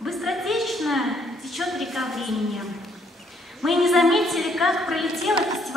быстротечно течет река времени. Мы не заметили, как пролетела фестиваль